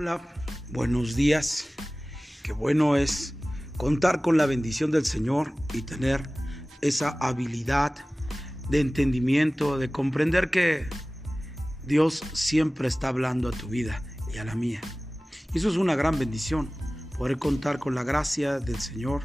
Hola, buenos días. Qué bueno es contar con la bendición del Señor y tener esa habilidad de entendimiento, de comprender que Dios siempre está hablando a tu vida y a la mía. Eso es una gran bendición, poder contar con la gracia del Señor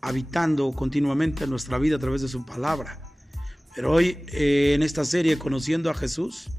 habitando continuamente en nuestra vida a través de su palabra. Pero hoy eh, en esta serie Conociendo a Jesús,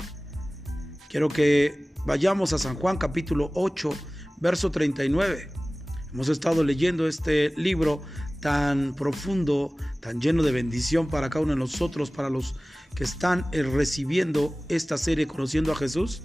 quiero que Vayamos a San Juan capítulo 8, verso 39. Hemos estado leyendo este libro tan profundo, tan lleno de bendición para cada uno de nosotros, para los que están eh, recibiendo esta serie Conociendo a Jesús.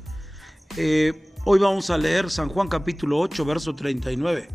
Eh, hoy vamos a leer San Juan capítulo 8, verso 39.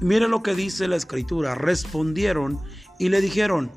Mire lo que dice la escritura. Respondieron y le dijeron,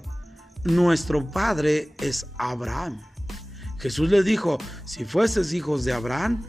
nuestro padre es Abraham. Jesús les dijo, si fueses hijos de Abraham,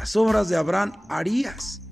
las obras de Abraham harías.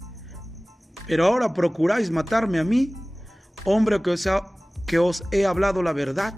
Pero ahora procuráis matarme a mí, hombre que os, he hablado la verdad,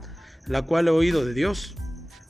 la cual he oído de Dios.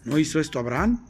¿No hizo esto Abraham?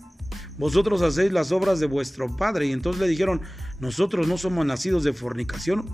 Vosotros hacéis las obras de vuestro padre. Y entonces le dijeron, nosotros no somos nacidos de fornicación,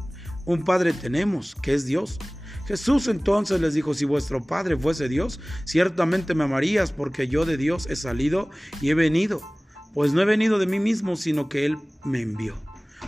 un padre tenemos, que es Dios. Jesús entonces les dijo, si vuestro Padre fuese Dios, ciertamente me amarías porque yo de Dios he salido y he venido pues no he venido de mí mismo, sino que Él me envió.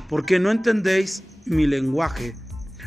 Porque no entendéis mi lenguaje,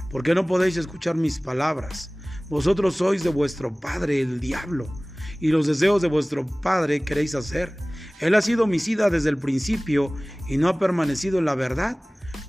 porque no podéis escuchar mis palabras. Vosotros sois de vuestro padre el diablo, y los deseos de vuestro padre queréis hacer. Él ha sido homicida desde el principio y no ha permanecido en la verdad,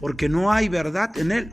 porque no hay verdad en él.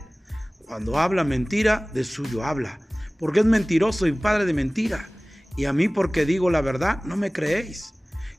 Cuando habla mentira, de suyo habla, porque es mentiroso y padre de mentira. Y a mí porque digo la verdad, no me creéis.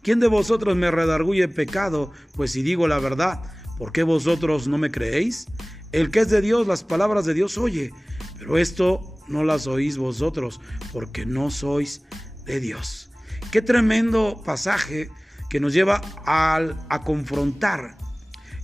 ¿Quién de vosotros me redarguye pecado? Pues si digo la verdad, ¿por qué vosotros no me creéis? El que es de Dios, las palabras de Dios oye, pero esto no las oís vosotros, porque no sois de Dios. Qué tremendo pasaje que nos lleva a, confrontar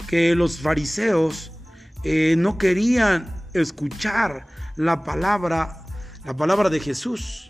que los fariseos eh, no querían escuchar la palabra, la palabra de Jesús.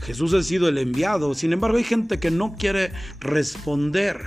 Jesús ha sido el enviado. Sin embargo, hay gente que no quiere responder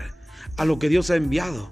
a lo que Dios ha enviado.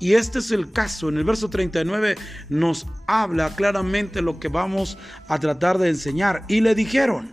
Y este es el caso. En el verso 39 nos habla claramente lo que vamos a tratar de enseñar. Y le dijeron,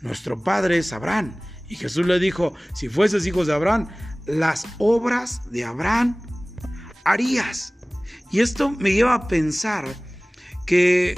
nuestro padre es Abraham. Y Jesús le dijo, si fueses hijos de Abraham, las obras de Abraham harías. Y esto me lleva a pensar que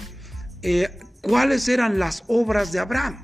eh, cuáles eran las obras de Abraham.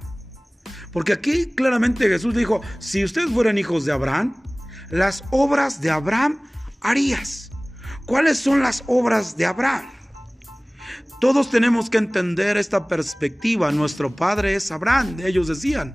Porque aquí claramente Jesús dijo, si ustedes fueran hijos de Abraham, las obras de Abraham harías. ¿Cuáles son las obras de Abraham? Todos tenemos que entender esta perspectiva. Nuestro padre es Abraham, ellos decían.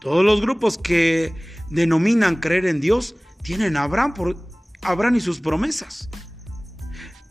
Todos los grupos que denominan creer en Dios tienen Abraham, por, Abraham y sus promesas.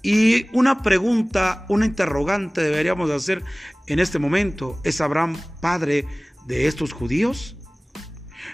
Y una pregunta, una interrogante deberíamos hacer en este momento. ¿Es Abraham padre de estos judíos?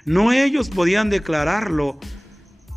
No ellos podían declararlo,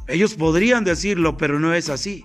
ellos podrían decirlo, pero no es así.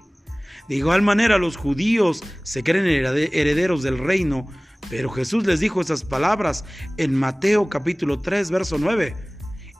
De igual manera los judíos se creen herederos del reino, pero Jesús les dijo esas palabras en Mateo capítulo 3, verso 9.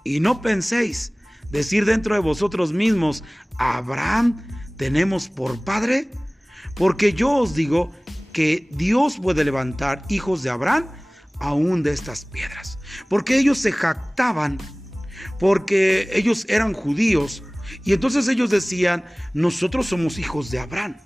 Y no penséis decir dentro de vosotros mismos, Abraham tenemos por padre, porque yo os digo que Dios puede levantar hijos de Abraham aún de estas piedras. Porque ellos se jactaban, porque ellos eran judíos. Y entonces ellos decían, nosotros somos hijos de Abraham.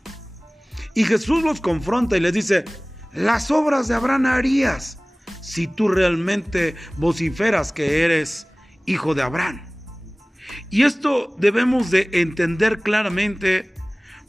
Y Jesús los confronta y les dice, las obras de Abraham harías si tú realmente vociferas que eres hijo de Abraham. Y esto debemos de entender claramente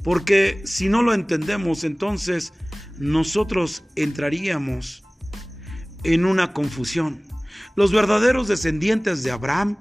porque si no lo entendemos entonces nosotros entraríamos en una confusión. Los verdaderos descendientes de Abraham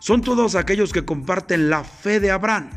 son todos aquellos que comparten la fe de Abraham.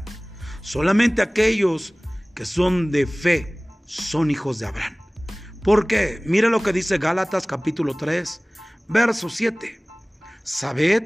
Solamente aquellos que son de fe son hijos de Abraham. ¿Por qué? Mire lo que dice Gálatas capítulo 3, verso 7. Sabed,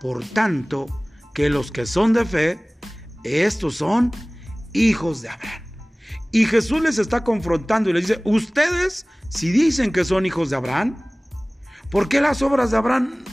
por tanto, que los que son de fe, estos son hijos de Abraham. Y Jesús les está confrontando y les dice, ustedes, si dicen que son hijos de Abraham, ¿Por qué las obras de Abraham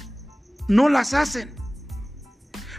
no las hacen?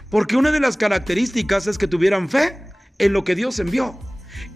Porque una de las características es que tuvieran fe en lo que Dios envió.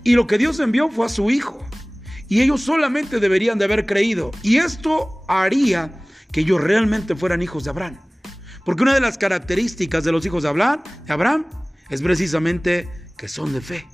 Y lo que Dios envió fue a su Hijo. Y ellos solamente deberían de haber creído. Y esto haría que ellos realmente fueran hijos de Abraham. Porque una de las características de los hijos de Abraham, de Abraham es precisamente que son de fe.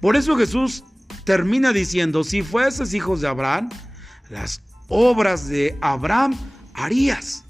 Por eso Jesús termina diciendo, si fueses hijos de Abraham, las obras de Abraham harías.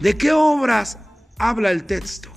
¿De qué obras habla el texto?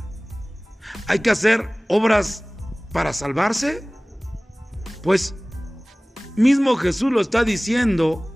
¿Hay que hacer obras para salvarse? Pues mismo Jesús lo está diciendo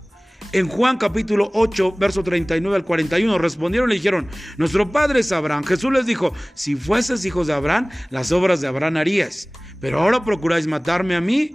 en Juan capítulo 8, verso 39 al 41. Respondieron y le dijeron, nuestro padre es Abraham. Jesús les dijo, si fueses hijos de Abraham, las obras de Abraham harías. Pero ahora procuráis matarme a mí,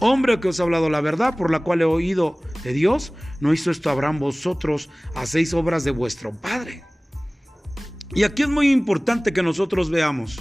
hombre que os ha hablado la verdad, por la cual he oído de Dios. ¿No hizo esto Abraham vosotros? Hacéis obras de vuestro padre. Y aquí es muy importante que nosotros veamos.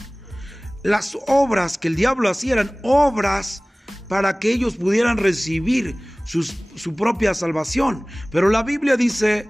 Las obras que el diablo hacía eran obras para que ellos pudieran recibir su propia salvación. Pero la Biblia dice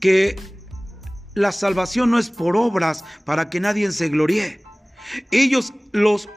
que la salvación no es por obras para que nadie se gloríe. Ellos, los,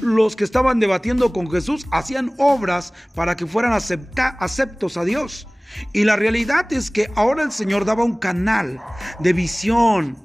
los que estaban debatiendo con Jesús, hacían obras para que fueran aceptos a Dios. Y la realidad es que ahora el Señor daba un canal de visión,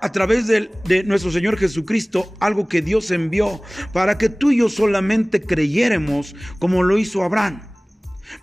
a través de, nuestro Señor Jesucristo algo que Dios envió para que tú y yo solamente creyéramos como lo hizo Abraham.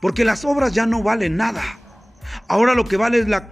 Porque las obras ya no valen nada. Ahora lo que vale es la,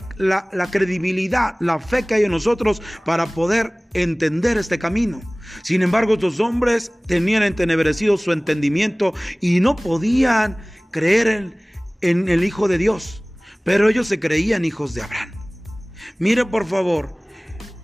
credibilidad, la fe que hay en nosotros para poder entender este camino. Sin embargo, estos hombres tenían entenebrecido su entendimiento y no podían creer en, en el Hijo de Dios. Pero ellos se creían hijos de Abraham. Mire por favor,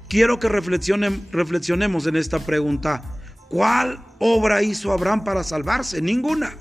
quiero que reflexionemos en esta pregunta. ¿Cuál obra hizo Abraham para salvarse? Ninguna.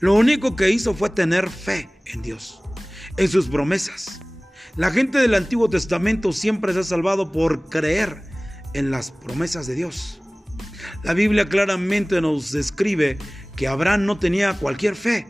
Lo único que hizo fue tener fe en Dios, en sus promesas. La gente del Antiguo Testamento siempre se ha salvado por creer en las promesas de Dios. La Biblia claramente nos describe que Abraham no tenía cualquier fe,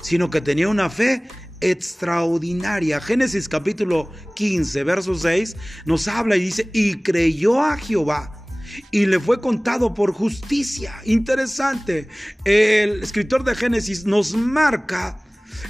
sino que tenía una fe extraordinaria. Génesis capítulo 15, verso 6 nos habla y dice, y creyó a Jehová y le fue contado por justicia. Interesante. El escritor de Génesis nos marca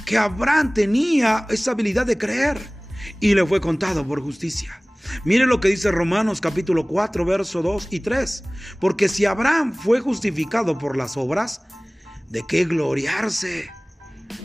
que Abraham tenía esa habilidad de creer y le fue contado por justicia. Mire lo que dice Romanos capítulo 4, verso 2 y 3. Porque si Abraham fue justificado por las obras, ¿de qué gloriarse?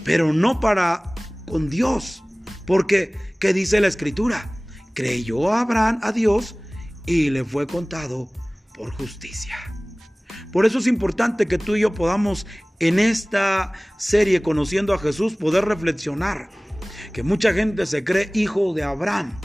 Pero no para con Dios. Porque, ¿qué dice la escritura? Creyó Abraham a Dios y le fue contado por justicia. Por eso es importante que tú y yo podamos en esta serie conociendo a Jesús poder reflexionar que mucha gente se cree hijo de Abraham,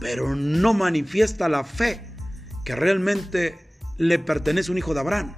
pero no manifiesta la fe que realmente le pertenece un hijo de Abraham,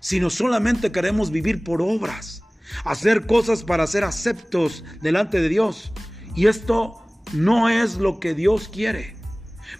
sino solamente queremos vivir por obras hacer cosas para ser aceptos delante de Dios. Y esto no es lo que Dios quiere.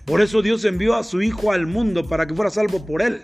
Por eso Dios envió a su Hijo al mundo para que fuera salvo por él,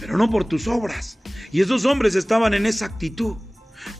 pero no por tus obras. Y esos hombres estaban en esa actitud.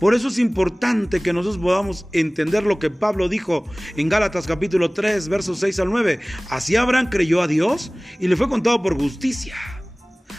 Por eso es importante que nosotros podamos entender lo que Pablo dijo en Gálatas capítulo 3, versos 6 al 9. Así Abraham creyó a Dios y le fue contado por justicia.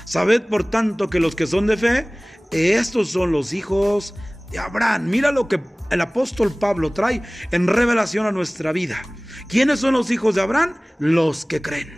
Sabed por tanto que los que son de fe, estos son los hijos de Abraham. Mira lo que el apóstol Pablo trae en revelación a nuestra vida. ¿Quiénes son los hijos de Abraham? Los que creen.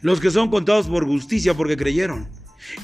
Los que son contados por justicia porque creyeron.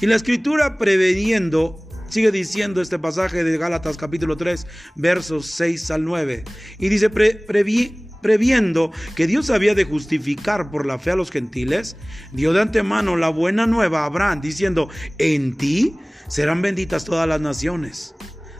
Y la escritura preveniendo, sigue diciendo este pasaje de Gálatas capítulo 3, versos 6 al 9. Y dice, previendo que Dios había de justificar por la fe a los gentiles, dio de antemano la buena nueva a Abraham, diciendo, en ti serán benditas todas las naciones.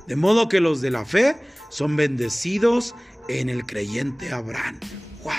De modo que los de la fe son bendecidos en el creyente Abraham. ¡Wow!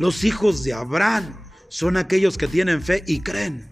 Los hijos de Abraham son aquellos que tienen fe y creen.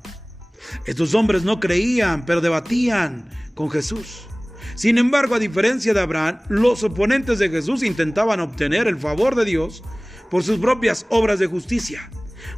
Estos hombres no creían, pero debatían con Jesús. Sin embargo, a diferencia de Abraham, los oponentes de Jesús intentaban obtener el favor de Dios por sus propias obras de justicia,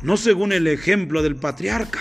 no según el ejemplo del patriarca.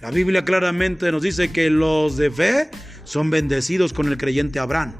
La Biblia claramente nos dice que los de fe son bendecidos con el creyente Abraham.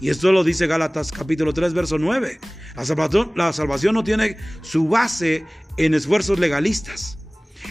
Y esto lo dice Gálatas capítulo 3, verso 9. La salvación, la salvación no tiene su base en esfuerzos legalistas.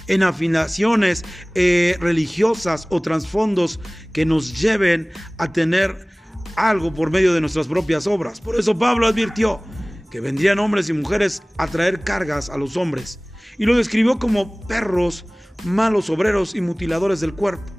En afinaciones eh, religiosas o trasfondos que nos lleven a tener algo por medio de nuestras propias obras. Por eso Pablo advirtió que vendrían hombres y mujeres a traer cargas a los hombres y lo describió como perros, malos obreros y mutiladores del cuerpo.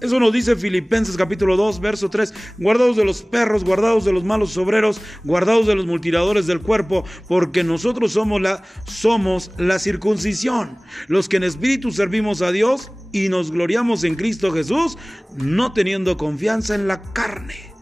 Eso nos dice Filipenses capítulo 2, verso 3. Guardados de los perros, guardados de los malos obreros, guardados de los mutiladores del cuerpo, porque nosotros somos la, somos la circuncisión, los que en espíritu servimos a Dios y nos gloriamos en Cristo Jesús, no teniendo confianza en la carne.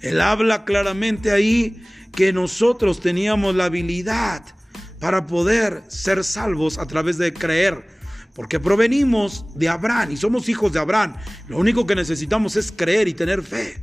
Él habla claramente ahí que nosotros teníamos la habilidad para poder ser salvos a través de creer porque provenimos de Abraham y somos hijos de Abraham. Lo único que necesitamos es creer y tener fe.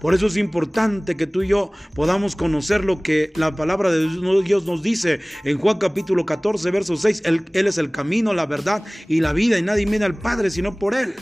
Por eso es importante que tú y yo podamos conocer lo que la palabra de Dios nos dice en Juan capítulo 14, verso 6. Él, es el camino, la verdad y la vida y nadie viene al Padre sino por Él.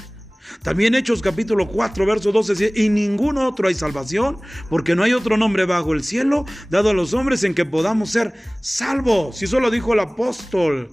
También Hechos capítulo 4, verso 12 dice, y ningún otro hay salvación, porque no hay otro nombre bajo el cielo dado a los hombres en que podamos ser salvos. Si eso lo dijo el apóstol.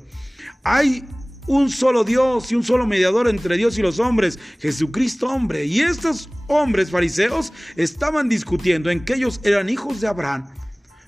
Hay un solo Dios y un solo mediador entre Dios y los hombres, Jesucristo hombre. Y estos hombres fariseos estaban discutiendo en que ellos eran hijos de Abraham,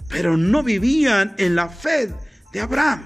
pero no vivían en la fe de Abraham.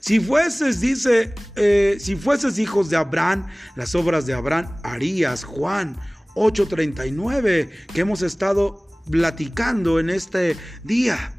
Si fueses, dice, eh, si fueses hijos de Abraham, las obras de Abraham harías, Juan 8:39, que hemos estado platicando en este día.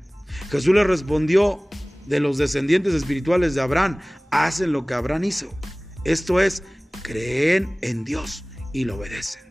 Jesús le respondió, de los descendientes espirituales de Abraham hacen lo que Abraham hizo. Esto es, creen en Dios y lo obedecen.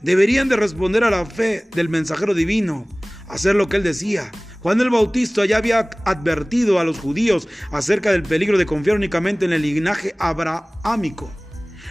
Deberían de responder a la fe del mensajero divino, hacer lo que él decía. Juan el Bautista ya había advertido a los judíos acerca del peligro de confiar únicamente en el linaje abrahámico.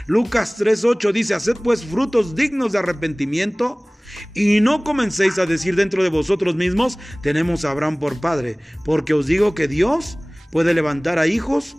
Lucas 3:8 dice, haced pues frutos dignos de arrepentimiento y no comencéis a decir dentro de vosotros mismos, tenemos a Abraham por padre, porque os digo que Dios puede levantar a hijos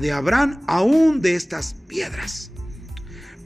de Abraham aún de estas piedras.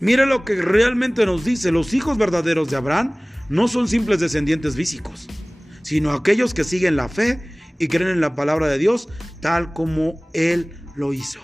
Mire lo que realmente nos dice, los hijos verdaderos de Abraham no son simples descendientes físicos, sino aquellos que siguen la fe y creen en la palabra de Dios tal como Él lo hizo.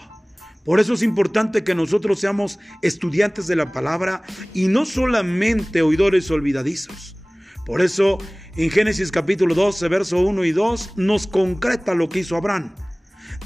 Por eso es importante que nosotros seamos estudiantes de la palabra y no solamente oidores olvidadizos. Por eso en Génesis capítulo 12, verso 1 y 2 nos concreta lo que hizo Abraham.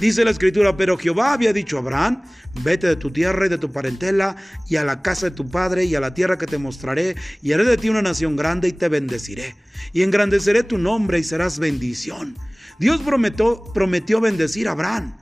Dice la escritura, pero Jehová había dicho a Abraham, vete de tu tierra y de tu parentela y a la casa de tu padre y a la tierra que te mostraré y haré de ti una nación grande y te bendeciré y engrandeceré tu nombre y serás bendición. Dios prometió, prometió bendecir a Abraham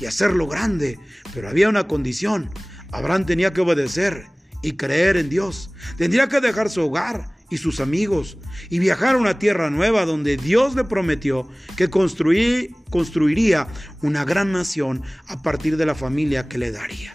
y hacerlo grande. Pero había una condición. Abraham tenía que obedecer y creer en Dios. Tendría que dejar su hogar y sus amigos y viajar a una tierra nueva donde Dios le prometió que construiría una gran nación a partir de la familia que le daría.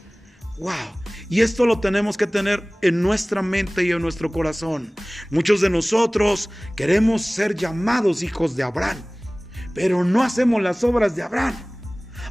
¡Wow! Y esto lo tenemos que tener en nuestra mente y en nuestro corazón. Muchos de nosotros queremos ser llamados hijos de Abraham, pero no hacemos las obras de Abraham.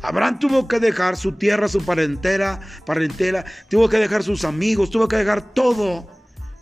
Abraham tuvo que dejar su tierra, su parentela, parentela, tuvo que dejar sus amigos, tuvo que dejar todo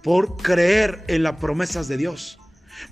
por creer en las promesas de Dios,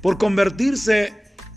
por convertirse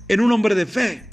en un hombre de fe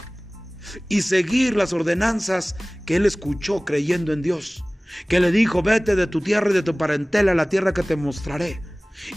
y seguir las ordenanzas que él escuchó creyendo en Dios, que le dijo, vete de tu tierra y de tu parentela a la tierra que te mostraré,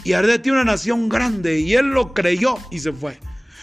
y haré de ti una nación grande, y él lo creyó y se fue.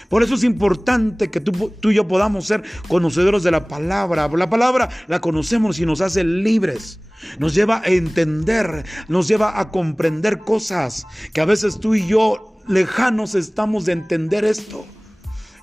Por eso es importante que tú, y yo podamos ser conocedores de la palabra. La palabra la conocemos y nos hace libres. Nos lleva a entender, nos lleva a comprender cosas que a veces tú y yo lejanos estamos de entender esto.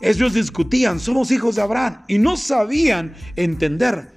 Ellos discutían, somos hijos de Abraham y no sabían entender.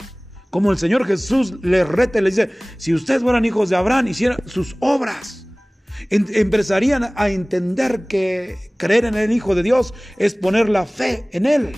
Como el Señor Jesús les rete, le dice, si ustedes fueran hijos de Abraham, hicieran sus obras empezarían a entender que creer en el Hijo de Dios es poner la fe en Él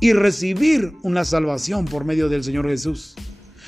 y recibir una salvación por medio del Señor Jesús.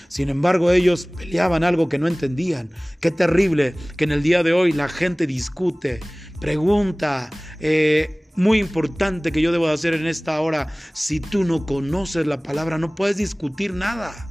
Sin embargo, ellos peleaban algo que no entendían. Qué terrible que en el día de hoy la gente discute, pregunta. Eh, muy importante que yo debo hacer en esta hora. Si tú no conoces la palabra, no puedes discutir nada.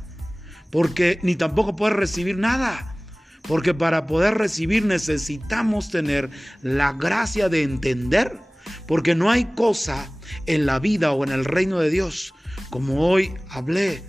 Porque ni tampoco puedes recibir nada. Porque para poder recibir necesitamos tener la gracia de entender. Porque no hay cosa en la vida o en el reino de Dios, como hoy hablé,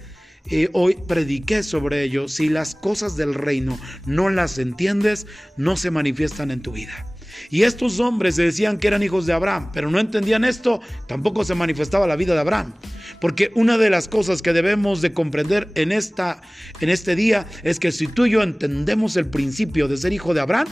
eh, hoy prediqué sobre ello, si las cosas del reino no las entiendes, no se manifiestan en tu vida. Y estos hombres decían que eran hijos de Abraham, pero no entendían esto, tampoco se manifestaba la vida de Abraham. Porque una de las cosas que debemos de comprender en, esta, en este día es que si tú y yo entendemos el principio de ser hijo de Abraham,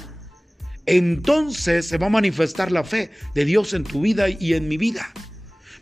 entonces se va a manifestar la fe de Dios en tu vida y en mi vida.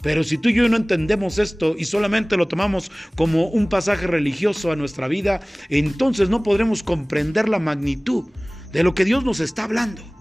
Pero si tú y yo no entendemos esto y solamente lo tomamos como un pasaje religioso a nuestra vida, entonces no podremos comprender la magnitud de lo que Dios nos está hablando.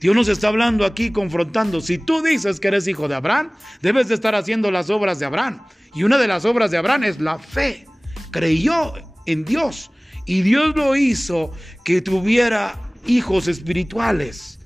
Dios nos está hablando aquí, confrontando. Si tú dices que eres hijo de Abraham, debes de estar haciendo las obras de Abraham. Y una de las obras de Abraham es la fe. Creyó en Dios. Y Dios lo hizo que tuviera hijos espirituales.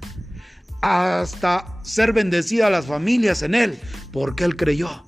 Hasta ser bendecida las familias en él. Porque él creyó.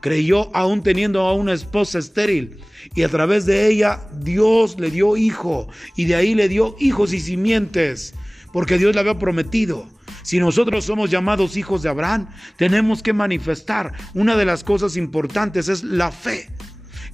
Creyó aún teniendo a una esposa estéril. Y a través de ella Dios le dio hijo. Y de ahí le dio hijos y simientes porque Dios le había prometido. Si nosotros somos llamados hijos de Abraham, tenemos que manifestar. Una de las cosas importantes es la fe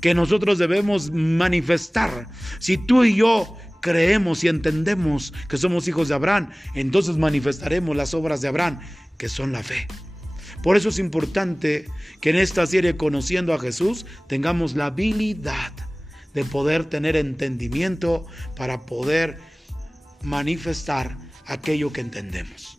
que nosotros debemos manifestar. Si tú y yo creemos y entendemos que somos hijos de Abraham, entonces manifestaremos las obras de Abraham, que son la fe. Por eso es importante que en esta serie Conociendo a Jesús tengamos la habilidad de poder tener entendimiento para poder manifestar aquello que entendemos.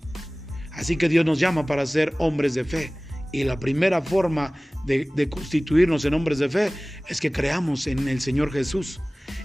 Así que Dios nos llama para ser hombres de fe. Y la primera forma de, constituirnos en hombres de fe es que creamos en el Señor Jesús,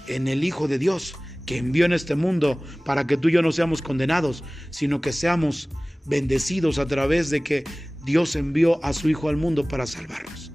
en el Hijo de Dios, que envió en este mundo para que tú y yo no seamos condenados, sino que seamos bendecidos a través de que Dios envió a su Hijo al mundo para salvarnos.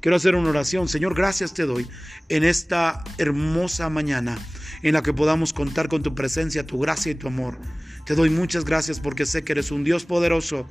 Quiero hacer una oración. Señor, gracias te doy en esta hermosa mañana en la que podamos contar con tu presencia, tu gracia y tu amor. Te doy muchas gracias porque sé que eres un Dios poderoso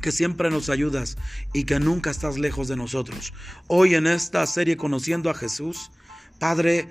que siempre nos ayudas y que nunca estás lejos de nosotros. Hoy en esta serie Conociendo a Jesús, Padre,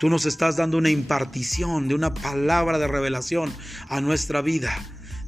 tú nos estás dando una impartición de una palabra de revelación a nuestra vida.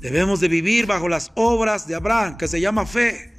Debemos de vivir bajo las obras de Abraham, que se llama fe.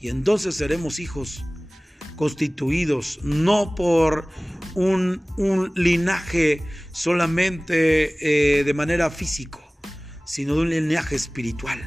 Y entonces seremos hijos constituidos no por un, linaje solamente eh, de manera físico, sino de un linaje espiritual.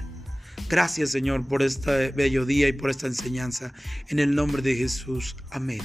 Gracias Señor por este bello día y por esta enseñanza. En el nombre de Jesús. Amén.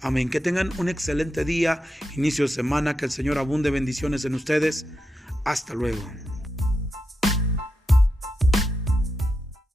Amén. Que tengan un excelente día, inicio de semana, que el Señor abunde bendiciones en ustedes. Hasta luego.